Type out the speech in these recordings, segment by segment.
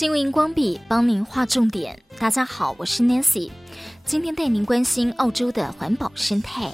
新闻荧光笔帮您划重点。大家好，我是 Nancy，今天带您关心澳洲的环保生态，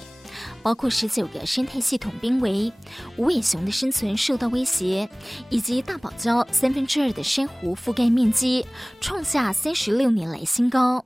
包括十九个生态系统濒危、无尾熊的生存受到威胁，以及大堡礁三分之二的珊瑚覆盖面积创下三十六年来新高。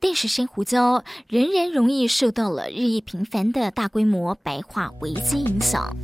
但是珊瑚礁仍然容易受到了日益频繁的大规模白化危机影响。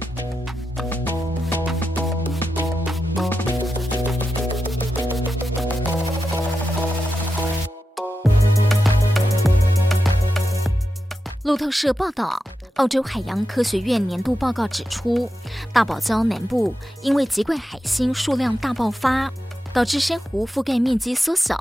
路透社报道，澳洲海洋科学院年度报告指出，大堡礁南部因为极怪海星数量大爆发，导致珊瑚覆盖面积缩小，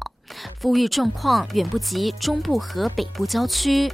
富裕状况远不及中部和北部郊区。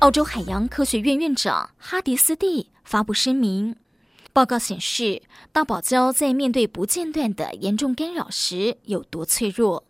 澳洲海洋科学院院长哈迪斯蒂发布声明，报告显示，大堡礁在面对不间断的严重干扰时有多脆弱，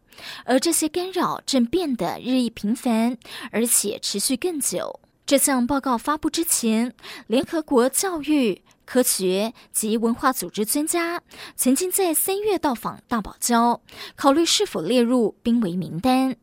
而这些干扰正变得日益频繁，而且持续更久。这项报告发布之前，联合国教育、科学及文化组织专家曾经在三月到访大堡礁，考虑是否列入濒危名单。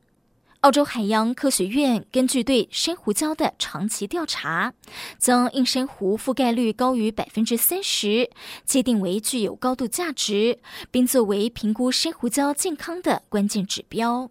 澳洲海洋科学院根据对珊瑚礁的长期调查，将硬珊瑚覆盖率高于百分之三十界定为具有高度价值，并作为评估珊瑚礁健康的关键指标。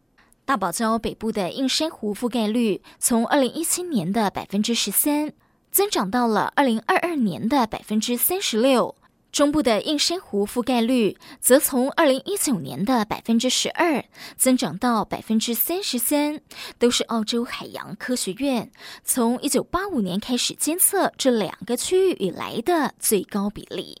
大堡礁北部的硬珊瑚覆盖率从二零一七年的百分之十三增长到了二零二二年的百分之三十六，中部的硬珊瑚覆盖率则从二零一九年的百分之十二增长到百分之三十三，都是澳洲海洋科学院从一九八五年开始监测这两个区域以来的最高比例。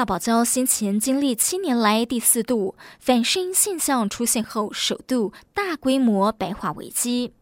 大堡礁先前经历七年来第四度反圣婴现象出现后，首度大规模白化危机。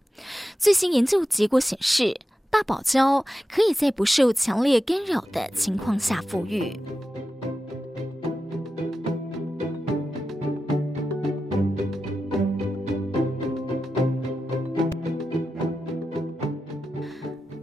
最新研究结果显示，大堡礁可以在不受强烈干扰的情况下复育。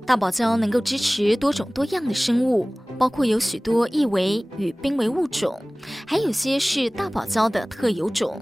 大堡礁能够支持多种多样的生物。包括有许多易危与濒危物种，还有些是大堡礁的特有种。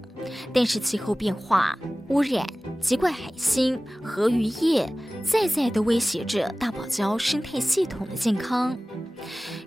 但是气候变化、污染、棘冠海星和渔业，再再都威胁着大堡礁生态系统的健康。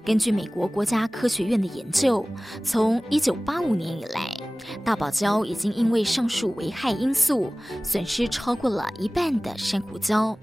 根据美国国家科学院的研究，从1985年以来，大堡礁已经因为上述危害因素，损失超过了一半的珊瑚礁。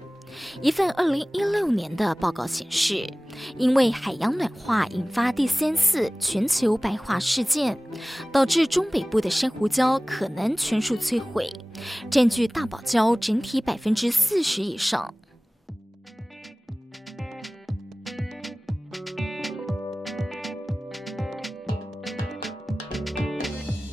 一份二零一六年的报告显示，因为海洋暖化引发第三次全球白化事件，导致中北部的珊瑚礁可能全数摧毁，占据大堡礁整体百分之四十以上。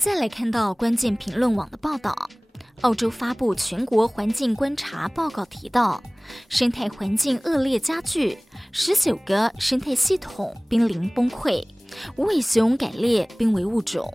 再来看到关键评论网的报道，澳洲发布全国环境观察报告提到，生态环境恶劣加剧，十九个生态系统濒临崩溃，无尾熊改列濒危物种。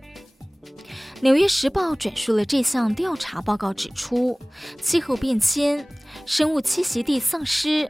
纽约时报转述了这项调查报告，指出气候变迁、生物栖息地丧失、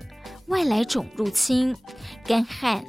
外来种入侵、干旱、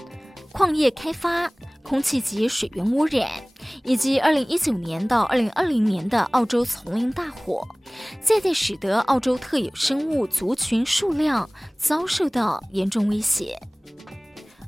矿业开发、空气及水源污染。以及二零一九年到二零二零年的澳洲丛林大火，再再使得澳洲特有生物族群数量遭受到严重威胁。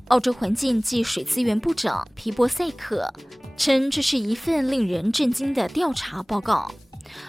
澳洲环境及水资源部长皮博塞克称，这是一份令人震惊的调查报告。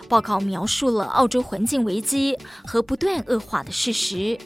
报告描述了澳洲环境危机和不断恶化的事实。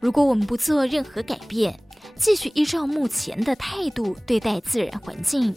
如果我们不做任何改变，继续依照目前的态度对待自然环境，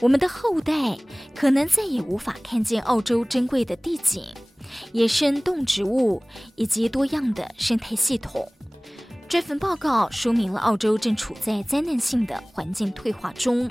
我们的后代可能再也无法看见澳洲珍贵的地景、野生动植物以及多样的生态系统。这份报告说明了澳洲正处在灾难性的环境退化中，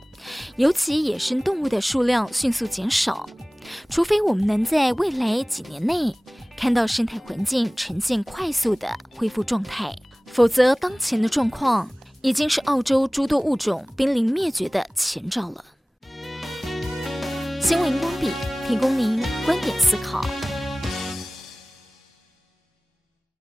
尤其野生动物的数量迅速减少。除非我们能在未来几年内看到生态环境呈现快速的恢复状态，否则当前的状况。已经是澳洲诸多物种濒临灭绝的前兆了。新闻荧光笔提供您观点思考。